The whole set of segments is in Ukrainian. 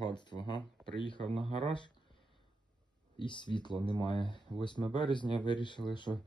гадство, га? Приїхав на гараж і світла немає. 8 березня вирішили, що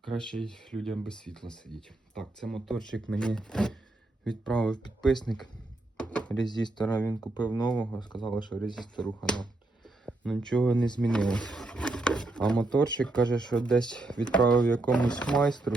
краще людям без світла сидіти. Так, це моторчик мені відправив підписник. Резистора він купив нового, сказали, що резистор уханув. Ну нічого не змінилось. А моторчик каже, що десь відправив якомусь майстру,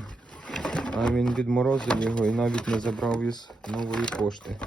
а він відморозив його і навіть не забрав із нової пошти.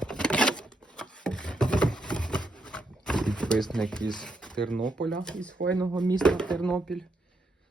Підписник із Тернополя, із файного міста Тернопіль.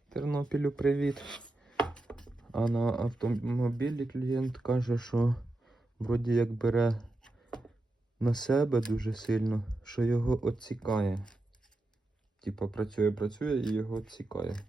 Тернопілю привіт. А на автомобілі клієнт каже, що вроді як бере на себе дуже сильно, що його оцікає. Типа працює, працює і його цікає.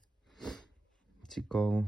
Цікаво.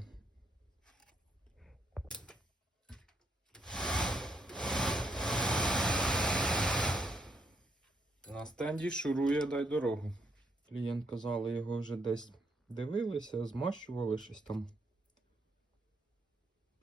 На стенді шурує дай дорогу. Клієнт казали, його вже десь дивилися, змащували щось там.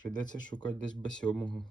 Прийдеться шукати десь без сьомого,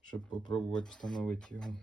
щоб попробувати встановити його.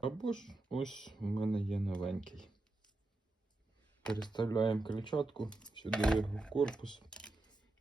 Або ж ось у мене є новенький. Переставляємо крильчатку, сюди його в корпус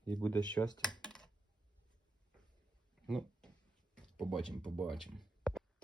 і буде щастя. Ну, побачимо, побачимо.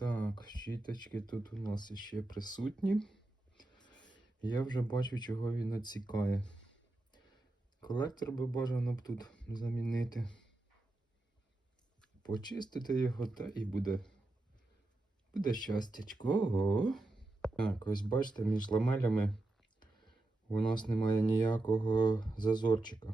Так, щіточки тут у нас ще присутні. Я вже бачу, чого він оцікає. Колектор би бажано б тут замінити. Почистити його та і буде. Буде щастячко. Ого. Так, ось бачите, між ламелями у нас немає ніякого зазорчика.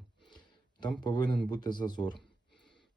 Там повинен бути зазор.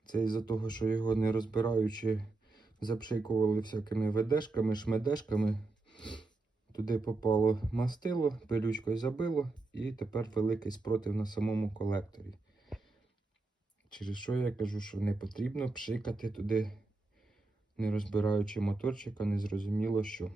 Це із-за того, що його не розбираючи, запшикували всякими ведешками, шмедешками. Туди попало мастило, пилючкою забило, і тепер великий спротив на самому колекторі. Через що я кажу, що не потрібно пшикати туди, не розбираючи моторчика, незрозуміло що.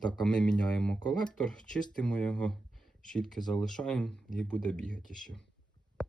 Так, а ми міняємо колектор, чистимо його, щітки залишаємо і буде бігати ще.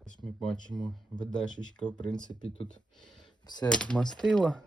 Ось ми бачимо, ведешечка, в принципі, тут все змастила,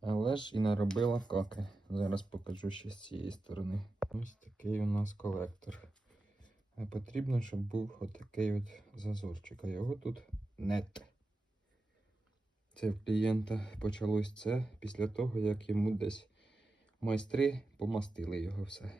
але ж і наробила каки. Зараз покажу ще з цієї сторони. Ось такий у нас колектор. Потрібно, щоб був отакий от зазорчик, а його тут нет. Це в клієнта почалось це після того, як йому десь майстри помастили його все.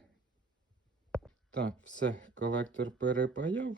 Так, все, колектор перепаяв.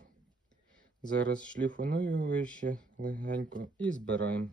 Зараз шліфоную його ще легенько і збираємо.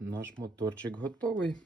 Наш моторчик готовий.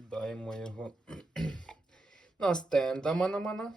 Кидаємо його на стенд, мана-мана.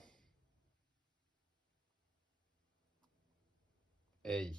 Ей.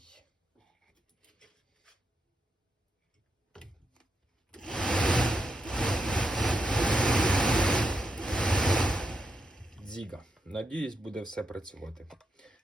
Зіга. Надіюсь, буде все працювати.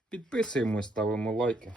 Підписуємось, ставимо лайки.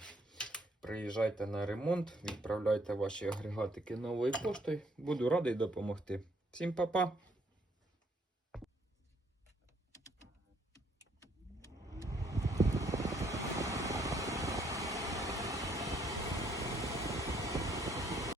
Приїжджайте на ремонт, відправляйте ваші агрегатики новою поштою. Буду радий допомогти. Всім па-па!